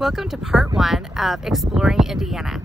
Welcome to part one of Exploring Indiana.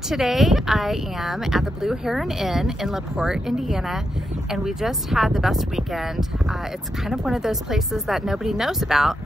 Today I am at the Blue Heron Inn in LaPorte, Indiana, and we just had the best weekend. Uh, it's kind of one of those places that nobody knows about,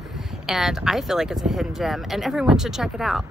and I feel like it's a hidden gem, and everyone should check it out.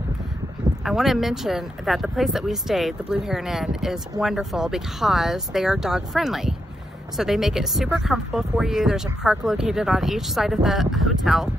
I want to mention that the place that we stayed, the Blue Heron Inn, is wonderful because they are dog friendly. So they make it super comfortable for you. There's a park located on each side of the hotel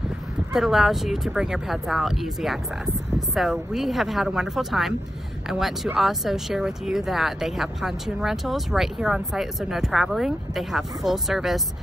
that allows you to bring your pets out easy access. So we have had a wonderful time. I want to also share with you that they have pontoon rentals right here on site, so no traveling. They have full service,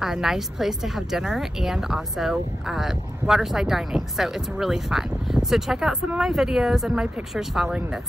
a nice place to have dinner and also uh, waterside dining. So it's really fun. So check out some of my videos and my pictures following this.